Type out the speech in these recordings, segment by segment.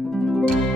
Música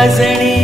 लाजणे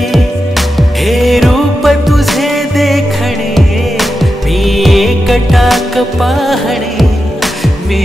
हे रूप तुझे देखणे मी कटाक पाहणे मी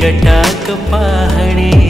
कटाक पाहणे.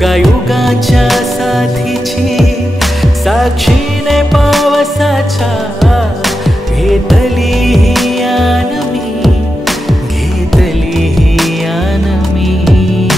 योगायोगाच्या साथीची साक्षीने पावसाच्या घेतली यान मी घेतली यान मी.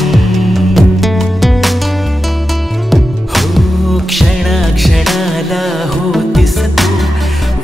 हो क्षणाक्षणाला होतीस तू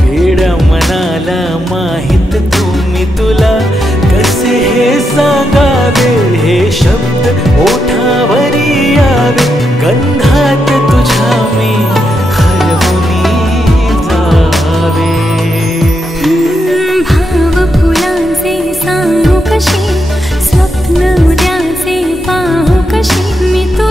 वेड मनाला माहीत तू मी तुला कसे हे सांगावे हे शब्द ओठ